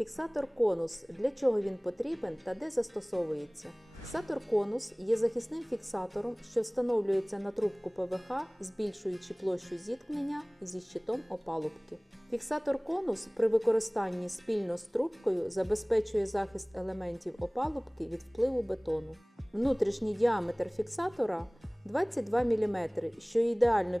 Фіксатор конус. Для чого він потрібен та де застосовується? Фіксатор конус є захисним фіксатором, що встановлюється на трубку ПВХ, збільшуючи площу зіткнення зі щитом опалубки. Фіксатор конус при використанні спільно з трубкою забезпечує захист елементів опалубки від впливу бетону. Внутрішній діаметр фіксатора 22 мм, що ідеально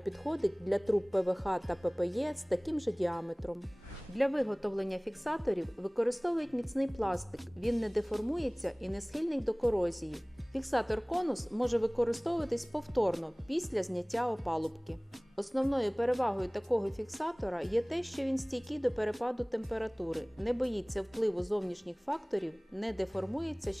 підходить для труб ПВХ та ППЄ з таким же діаметром. Для виготовлення фіксаторів використовують міцний пластик, він не деформується і не схильний до корозії. Фіксатор конус може використовуватись повторно після зняття опалубки. Основною перевагою такого фіксатора є те, що він стійкий до перепаду температури, не боїться впливу зовнішніх факторів, не деформується з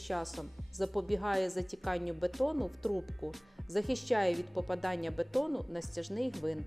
часом, запобігає затіканню бетону в трубку, захищає від попадання бетону на стяжний гвинт.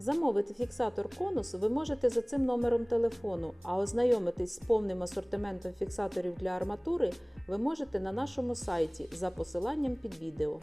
Замовити фіксатор конус ви можете за цим номером телефону, а ознайомитись з повним асортиментом фіксаторів для арматури ви можете на нашому сайті за посиланням під відео.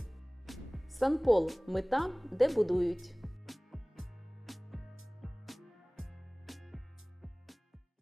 Санпол ми там, де будують.